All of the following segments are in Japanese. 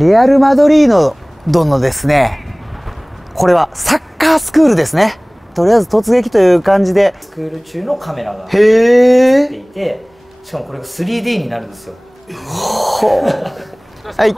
レアル・マドリードのですねこれはサッカースクールですね。とりあえず突撃という感じで。スクール中のカメラがへついえていてしかもこれが 3D になるんですよ。はい。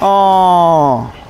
あー。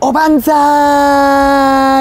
おばんざ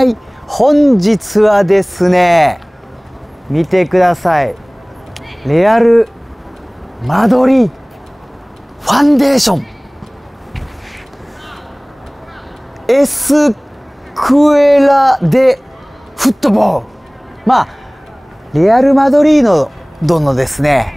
ーい本日はですね見てください。レアル・マドリーファンデーション。エスクエラ・でフットボール。まあレアル・マドリードのですね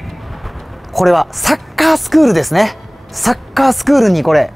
これはサッカースクールですね。サッカースクールにこれ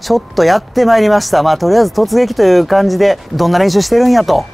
ちょっとやってまいりました。まあとりあえず突撃という感じでどんな練習してるんやと、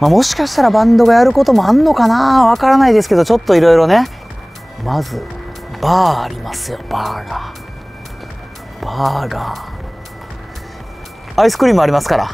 まあ、もしかしたらバンドがやることもあんのかな？わからないですけどちょっといろいろね。まずバーありますよ。バーが。バーが。アイスクリームありますから。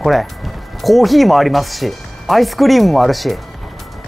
これコーヒーもありますしアイスクリームもあるし。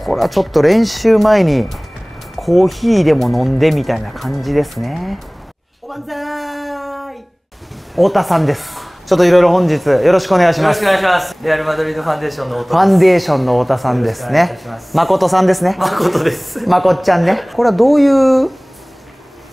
これはちょっと練習前にコーヒーでも飲んでみたいな感じですね。おばんざーい。太田さんです。ちょっといろいろ本日よろしくお願いしよろしますくお願いします。レアル・マドリードファンデーションの音ファンデーションの太田さんですね。誠さんですね。誠です。まこっちゃんね。これはどういう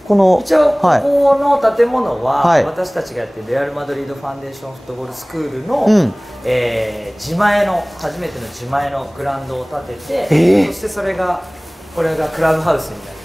この一応こはい。この建物は、はい。私たちがやってるレアル・マドリードファンデーションフットボールスクールの、うん。えー自前の初めての自前のグラウンドを建てて、えー。そしてそれがこれがクラブハウスになり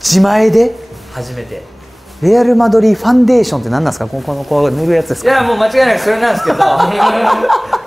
自前で？初めてレアル・マドリーファンデーションって何なんですか？ここのこう塗るやつですか？いやもう間違いなくそれなんですけど。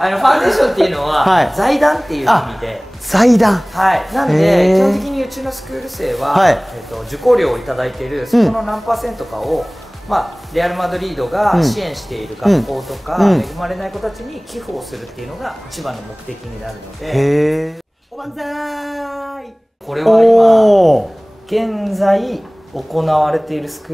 あのファンデーションっていうのは、はい。財団っていう意味で。祭壇はい、なんへでー。基本的にうちのスクール生は、はい。えっと受講料をいただいているそこの何パーセントかを、まあ、レアル・マドリードがうん。支援している学校とか、うん。恵まれない子たちに寄付をするっていうのが一番の目的になるので。おばんざーい。これおはお今現在行われているスク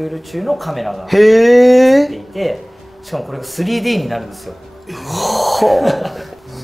ール中のカメラがー。ついへえていてしかもこれが 3D になるんですよ。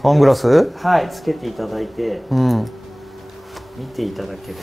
サングラス？はいつけていただいてうん。見ていただけると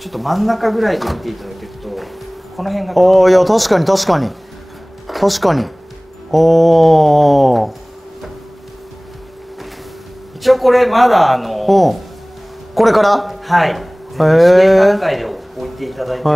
ちょっと真ん中ぐらいで見ていただけるとこの辺がああいや確かに確かに。確かに。おお一応これまだあのうん。これから？はい。ー試験段階で置いていただいてへ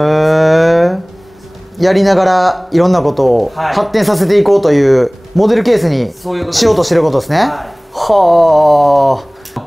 えやりながらいろんなことをはい発展させていこうというモデルケースにしようとしてることですね。はい。は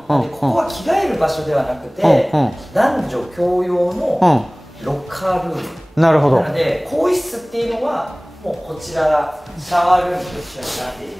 あ。でここは着替える場所ではなくて、うんうん。男女共用のロッカールーム、うんなるほど。なので更衣室っていうのはもうこちらがシャワールームと一緒になっている。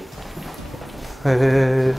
へえ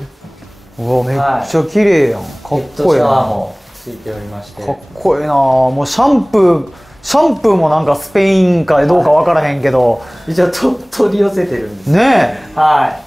うわめっちゃ綺麗やん。かっヘッドこいいなシャワーもついておりまして。かっこいいなもうシャンプーシャンプーもなんかスペインかどうかわからへんけど。一応と取り寄せてるんです。ねは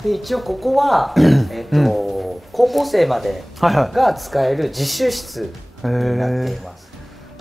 い。で一応ここはえっと、高校生までえはいはい。が使える実習室になっています。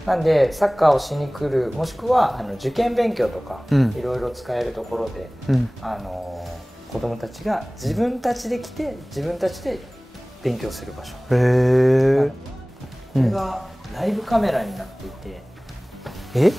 なんでサッカーをしに来るもしくはあの受験勉強とか、うん。いろいろ使えるところで、うん。あの子供たちが自分たちで来て自分たちで勉強する場所、へえこれがライブカメラになっていてえ？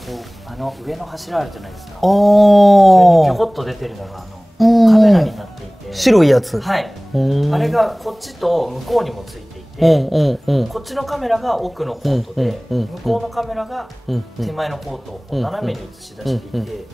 あの上の柱あるじゃないですか。あそれにちょこーっと出てるのがあうん。のカメラになっていて。白いやつ。はい。うん。あれがこっちと向こうにもついていうんてうんうん。こっちのカメラが奥のコートでうん向こうのカメラが手前のコートをうん斜めに映し出してうんいて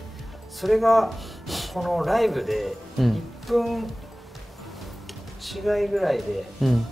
それがこのライブでうん。1分違いぐらいでうん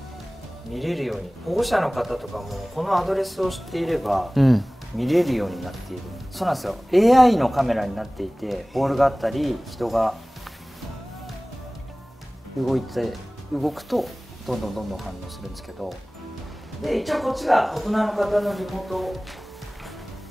見れるように保護者の方とかもこのアドレスを知っていればうん。見れるようになっている。そうなんですよ。AI のカメラになっていてボールがあったり人が動いて動くとどんどんどんどん反応するんですけど。で一応こっちが大人の方のリモート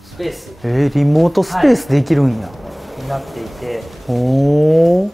スペース。えー、リモートスペースできるんや、になっていて。おお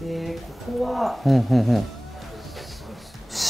でここはうんうんうん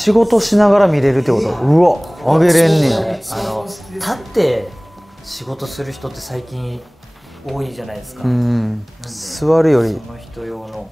仕事しながら見れるってこと？うわあげれんねや。あの立って仕事する人って最近多いじゃないですか、うん座るより。その人用の。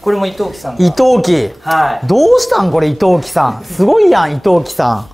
これも伊藤木さんが。伊藤木？はい。どうしたんこれ伊藤木さん？すごいやん伊藤木さん。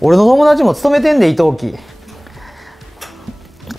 俺の友達も勤めてんで伊藤木。伊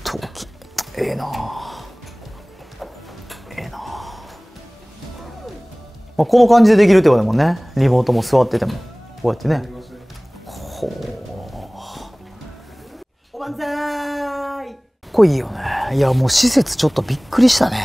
藤木ええなあまあ、この感じでできるってことだもんね。リモートも座ってても。こうやってね。ほう。おばんざい。これいいよね。いやもう施設ちょっとびっくりしたね。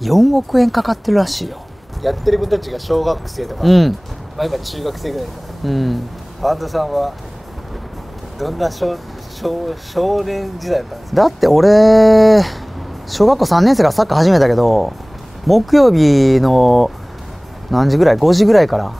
4億円かかってるらしいよ。やってる子たちが小学生とか、うん。まあ、今中学生ぐらいかうん。バンドさんはどんな少少少年時代だったんですか？だって俺小学校3年生からサッカー始めたけど木曜日の何時ぐらい？5時ぐらいから。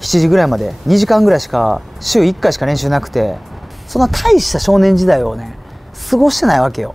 7時ぐらいまで。2時間ぐらいしか週1回しか練習なくて。そんな大した少年時代をね過ごしてないわけよ。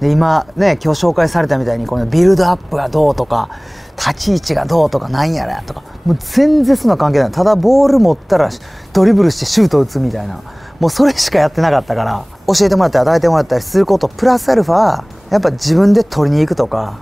で今ね今日紹介されたみたいにこのビルドアップがどうとか立ち位置がどうとかなんやらとかもう全然そんな関係ない。ただボール持ったらドリブルしてシュート打つみたいな。もうそれしかやってなかったから教えてもらったり与えてもらったりすることプラスアルファやっぱ自分で取りに行くとか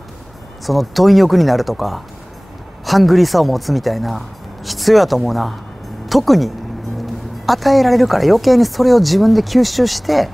その貪欲になるとかハングリーさを持つみたいな必要やと思うな。特に与えられるから余計にそれを自分で吸収して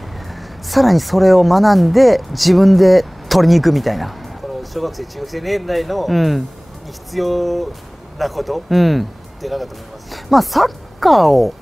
さらにそれを学んで自分で取りに行くみたいな。この小学生中学生年代の、うん。に必要なことうん。って何だと思います？まあサッカーを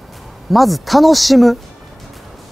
まず楽しむ。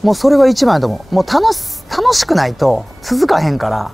もうそれが一番やと思う。もう楽し楽しくないと続かへんから。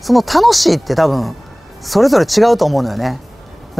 その楽しいって多分それぞれ違うと思うのよね。だ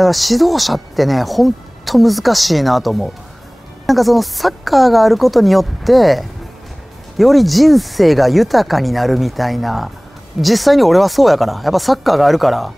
から指導者ってねほんと難しいなと思う。なんかそのサッカーがあることによってより人生が豊かになるみたいな。実際に俺はそうやから。やっぱサッカーがあるから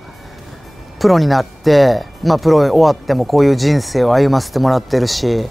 プロになって、まあ、プロ終わってもこういう人生を歩ませてもらってるし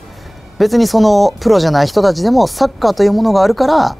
別にそのプロじゃない人たちでもサッカーというものがあるから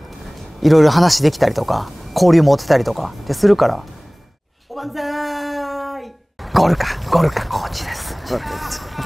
いろいろ話できたりとか交流持ってたりとかってするから。おばんざいゴルカゴルカコーチです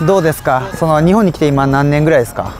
どうですかその日本に来て今何年ぐらいですか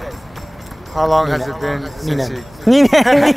How long has it been since you 2年2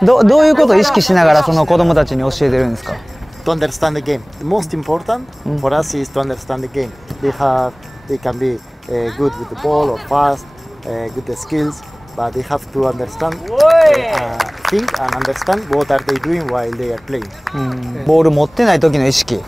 年どどういうことを意識しながらその子供たちに教えてるんですか to understand the game? The most important for us is to understand the game. They have, they can be uh, good with the ball or fast, uh, good the skills, but they have to understand, uh, think and understand what are they doing while they are playing. ボール持ってない時の意識う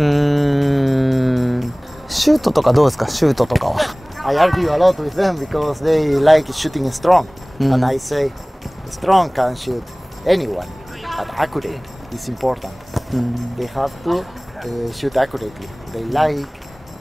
ーんシュートとかどうですかシュートとかは I argue a lot with them because they like shooting strong, and I say strong can shoot anyone, but accurate is important. They have to uh, shoot accurately. They like,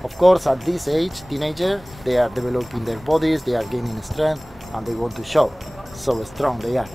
of course, at this age, teenager, they are developing their bodies, they are gaining strength, and they want to show. So strong they are.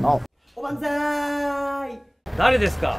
No. 誰ですか？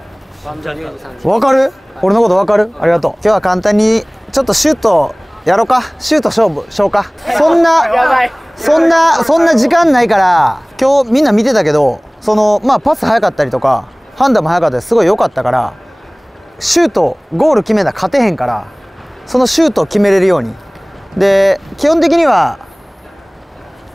わかる？俺のことわかる？ありがとう。今日は簡単にちょっとシュートやろうか？シュート勝負しようか？そんなそんなそんな時間ないから今日みんな見てたけどそのまあパス早かったりとか判断も早かったりすごい良かったからシュートゴール決めたら勝てへんからそのシュートを決めれるように。で基本的には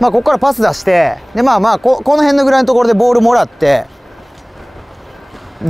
まあここからパス出してでまあまあここの辺のぐらいのところでボールもらって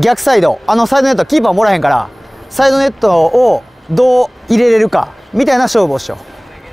逆サイドあのサイドネットキーパーもらえへんからサイドネットをどう入れれるかみたいな勝負をしよ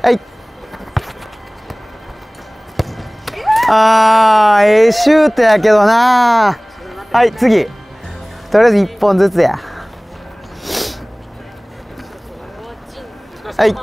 う。はい。あーええシュートやけどな。はい次。とりあえず1本ずつや。はい。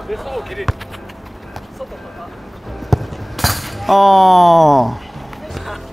あ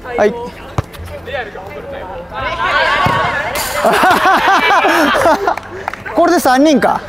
ー。はい。これで3人か。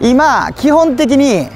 今基本的に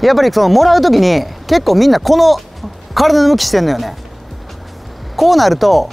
やっぱりそのもらう時に結構みんなこの体の向きしてんのよね。こうなると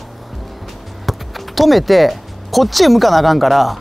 止めてこっちへ向かなあかんから。だか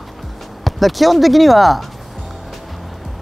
ら基本的には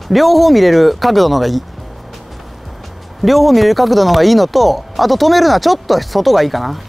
両方見れる角度の方がいい両方見れる角度の方がいいのとあと止めるのはちょっと外がいいかな。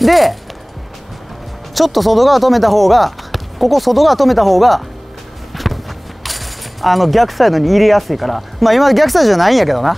でちょっと外側止めた方がここ外側止めた方があの逆サイドに入れやすいから。まあ今逆サイドじゃないんやけどな。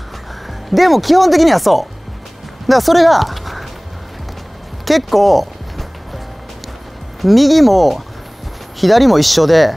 でも基本的にはそう。だからそれが結構右も左も一緒で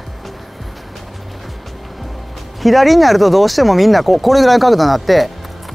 左になるとどうしてもみんなこうこれぐらいの角度になって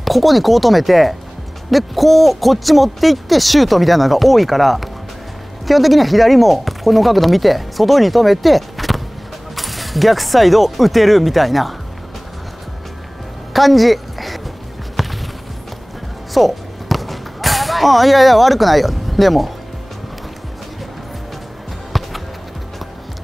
ここにこう止めてでこうこっち持っていってシュートみたいなのが多いから基本的には左もこの角度見て外に止めて逆サイドを打てるみたいな感じ。そう。ああいやいや悪くないよ。でも。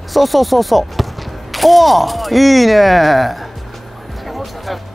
そうそうそうそう。おおいいね。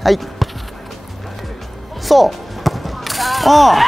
はい。そう。ああ。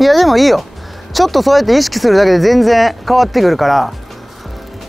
いやでもいいよ。ちょっとそうやって意識するだけで全然変わってくるから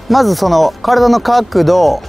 まずその体の角度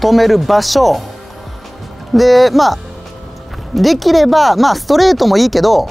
止める場所。でまあできればまあストレートもいいけど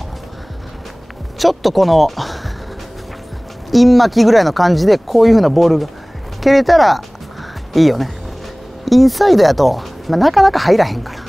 ちょっとこのイン巻きぐらいの感じでこういう風なボールが蹴れたらいいよね。インサイドやと、まあ、なかなか入らへんから。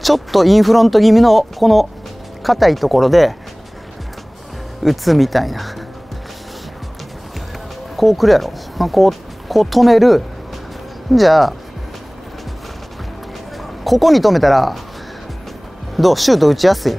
ちょっとインフロント気味のこの硬いところで打つみたいな。こうくるやろ、まあ、こうこう止める。じゃあここに止めたらどう？シュート打ちやすい。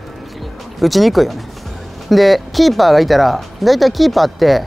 打ちにくいよね。でキーパーがいたらだいたいキーパーって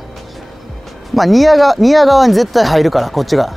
まあニアがニア側に絶対入るからこっちが。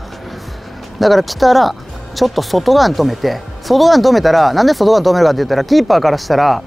だから来たらちょっと外側に止めて外側に止めたらなんで外側に止めるかって言ったらキーパーからしたら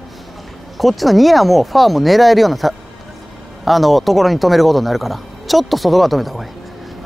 こっちのニアもファーも狙えるようなあのところに止めることになるからちょっと外側止めた方がい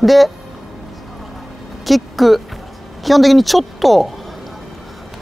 い。でキック基本的にちょっと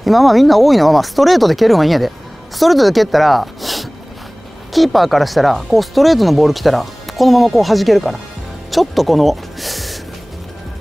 今まあみんな多いのはまあストレートで蹴るのがいいんやで。ストレートで蹴ったらキーパーからしたらこうストレートのボール来たらこのままこう弾けるからちょっとこの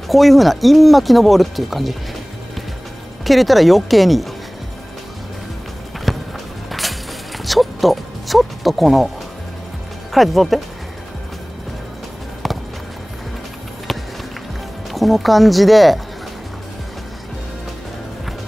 こういう風なイン巻きのボールっていう感じ。蹴れたら余計に。ちょっとちょっとこのカイト取って。この感じで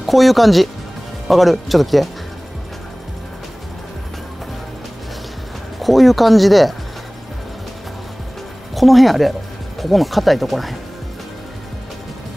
こういう感じ。わかる？ちょっと来て。こういう感じでこの辺あれやろ。ここの硬いところらへん。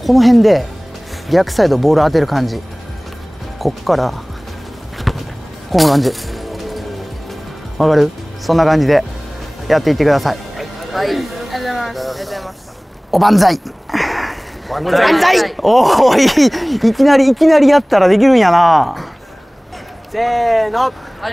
この辺で逆サイドボール当てる感じ。こっからこの感じ。わかる？そんな感じでやっていってください。はい、ありがとうございます。ありがとうござい。おばんざい万歳。おおいい。いきなりいきなりやったらできるんやな。せーの。ア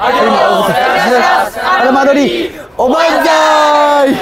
ルマドリーおばんざい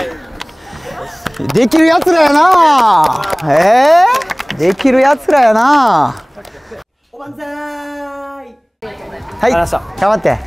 できるやつらやなえー、できるやつらやな。おばんざいはい頑張って。頑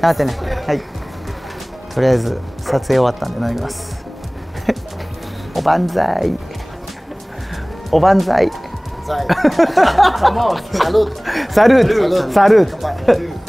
張ってね。はい。とりあえず撮影終わったんで飲みます。おばんざい。おばんざい。Salud. サルート。サルート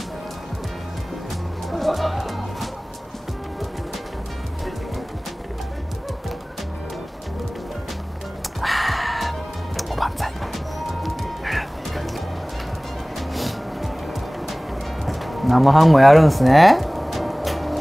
生ハムもやるんすね。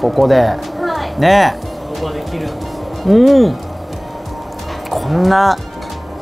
ここで、ね。えうん。こんな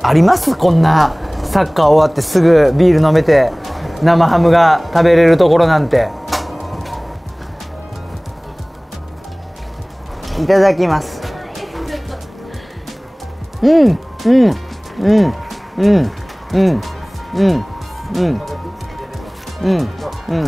あります？こんな。サッカー終わってすぐビール飲めて生ハムが食べれるところなんて。いただきます。うん。うん。うん。うん。うん。うん。うん。うん。うん。うん。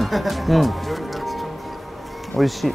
うん美味しい。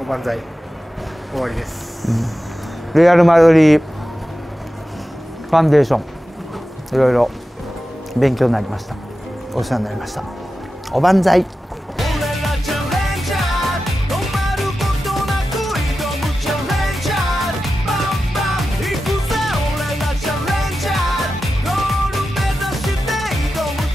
おばんざい。終わりです。レアル・マドリーファンデーション。いろいろ勉強になりました。お世話になりました。おばんざい